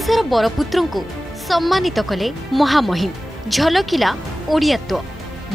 सम्मानित कले महामहिम झलकिला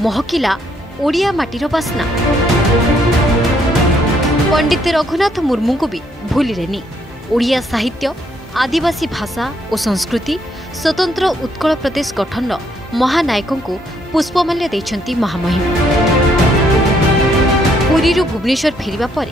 महकिला बास्ना पंडित रघुनाथ मुर्मुको ओडिया साहित्य आदिवासी भाषा संस्कृति स्वतंत्र उत्कल प्रदेश गठन र महानयक पुष्पमाल्यो महामहिम पु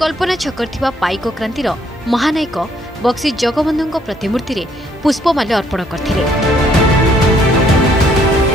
कल्पना छकर थापाकिर महानयक बक्सी बक्सि जगबन्धुमूर्तिर पुष्पमाल्य अर्पण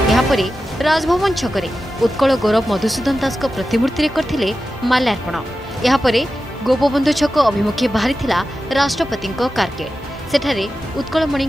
गरिपवन छकरव मधुसूदन दासूर्तिर माल्यारर्पण यहाँ गोपबन्धु छक अभिमुखे बाह्र राष्ट्रपतिको कार्केट उत्कलमणि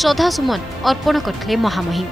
श्रद्धासुमन अर्पण गरिहामही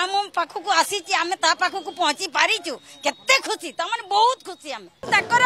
আম পাখক আসিছি আমি তা পাখক পৌঁছি পারিছু কেতে খুশি তা মানে বহুত খুশি আমি তাঁকর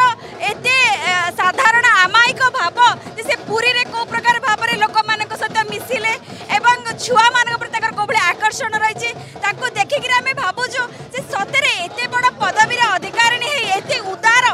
এতে সাধারণ আমায়িক ভাব যে সে পুরীরে কেউ প্রকার ভাবে লোক মানক সহ মিশিলে এবং ছুয়া মানক প্রতি তাঁর কোভাবে আকর্ষণ রয়েছে তাঁকু দেখিকি আমি ভাবুছু যে সতরে এতে বড় পদবীর অধিকারিণী হয়ে এতে উদার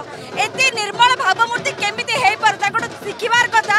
এতে নির্মল ভাবমূর্তি কেমিতি হয়ে পারে তাঁকু শিখিবার কথা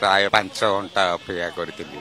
প্রায় পাঁচ ঘন্টা অপেক্ষা করেছিলি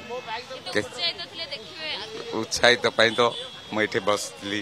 উৎসাহিত পাই তো ମୁଁ ଏଠି ବସିଥିଲି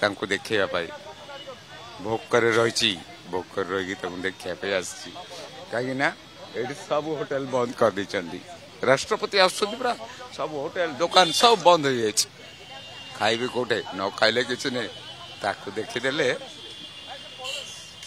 ତାଙ୍କୁ ଦେଖେଇବା ପାଇଁ ଭୋକରେ ରହିଛି ଭୋକରେ ରହିକି ତାଙ୍କୁ ଦେଖିବା ପାଇଁ ଆସିଛି କାହିଁକିନା ନା ଏଠି ସବୁ ହୋଟେଲ ବନ୍ଦ କରିଦେଇଛନ୍ତି ରାଷ୍ଟ୍ରପତି ଆସୁଛନ୍ତି ପୁରା ସବୁ ହୋଟେଲ ଦୋକାନ ସବୁ ବନ୍ଦ ହେଇଯାଇଛି ଖାଇବି କୋଉଠି ନ ଖାଇଲେ କିଛି ନାହିଁ ତାକୁ ଦେଖିଦେଲେ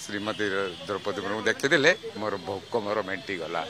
ଶ୍ରୀମତୀ ଦ୍ରୌପଦୀ ମୁର୍ମୁ ଦେଖିଦେଲେ ମୋର ଭୋକ ମୋର ମେଣ୍ଟିଗଲା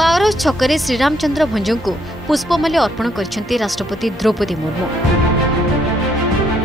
ପାୱାର ଛକରେ ଶ୍ରୀରାମଚନ୍ଦ୍ର ଭଞ୍ଜଙ୍କୁ ପୁଷ୍ପମାଲ୍ୟ ଅର୍ପଣ କରିଛନ୍ତି ରାଷ୍ଟ୍ରପତି ଦ୍ରୌପଦୀ ମୁର୍ମୁ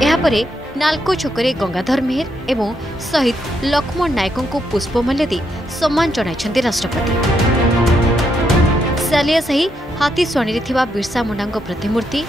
यहपर छक गंगाधर मेहर एवं शहीद लक्ष्मण नायक को पुष्पमाल्य सम्मान जन राष्ट्रपति सालियासाही हाथी शणी बिरसा मुंडा प्रतिमूर्ति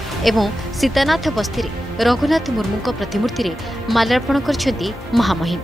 सीतानाथ बस्ती रघुनाथ मुर्मू प्रतिमूर्ति माल्यार्पण कर महामहिम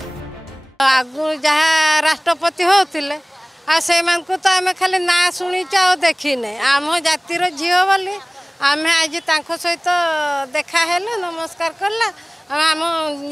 राष्ट्रपति हो से मैं खाली ना शुणी देखने आम जातिर झील बोली ଆମେ ଆଜି ତାଙ୍କ ସହିତ ଦେଖା ହେଲୁ ନମସ୍କାର କଲା ଆମ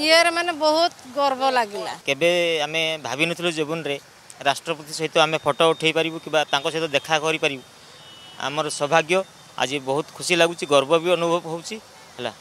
ଇଏରେ ମାନେ ବହୁତ ଗର୍ବ ଲାଗିଲା କେବେ ଆମେ ଭାବିନଥିଲୁ ଜୀବନରେ ରାଷ୍ଟ୍ରପତି ସହିତ ଆମେ ଫଟୋ ଉଠାଇ ପାରିବୁ କିମ୍ବା ତାଙ୍କ ସହିତ ଦେଖା କରିପାରିବୁ ଆମର ସୌଭାଗ୍ୟ ଆଜି ବହୁତ ଖୁସି ଲାଗୁଛି ଗର୍ବ ବି ଅନୁଭବ ହେଉଛି ହେଲା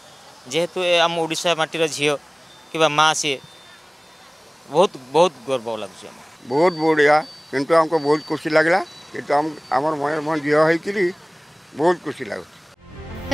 ଯେହେତୁ ଏ ଆମ ଓଡ଼ିଶା ମାଟିର ଝିଅ କିମ୍ବା ମାଆ ସିଏ ବହୁତ ବହୁତ ଗର୍ବ ଲାଗୁଛି ଆମ ବହୁତ ବଢ଼ିଆ କିନ୍ତୁ ଆମକୁ ବହୁତ ଖୁସି ଲାଗିଲା କିନ୍ତୁ ଆମ ଆମର ମୟୂରଭଞ୍ଜ ଝିଅ ହେଇକିରି ବହୁତ ଖୁସି ଲାଗୁଛି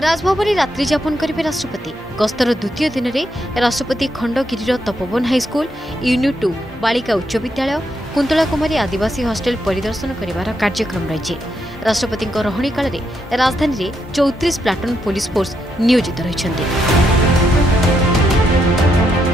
ରାଜଭବନରେ ରାତ୍ରିଯାପନ କରିବେ ରାଷ୍ଟ୍ରପତି ଗସ୍ତର ଦ୍ୱିତୀୟ ଦିନରେ ରାଷ୍ଟ୍ରପତି ଖଣ୍ଡଗିରିର Tapoban high school unit two ବାଳିକା ଉଚ୍ଚ ବିଦ୍ୟାଳୟ କୁନ୍ତଳାକୁମାରୀ ଆଦିବାସୀ ହଷ୍ଟେଲ ପରିଦର୍ଶନ କରିବାର କାର୍ଯ୍ୟକ୍ରମ ରହିଛି ରାଷ୍ଟ୍ରପତିଙ୍କ ରହଣି କାଳରେ ରାଜଧାନୀରେ ଚୌତିରିଶ ପ୍ଲାଟୁନ୍ ପୋଲିସ ଫୋର୍ସ ନିୟୋଜିତ ରହିଛନ୍ତି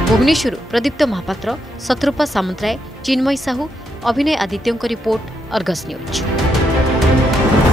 ଭୁବନେଶ୍ୱରରୁ ପ୍ରଦୀପ୍ତ ମହାପାତ୍ର ସତ୍ରପା ସାମନ୍ତରାୟ ଚିନ୍ମୟୀ ସାହୁ ଅଭିନୟ ଆଦିତ୍ୟଙ୍କ ରିପୋର୍ଟ ଅର୍ଗସ ନ୍ୟୁଜ୍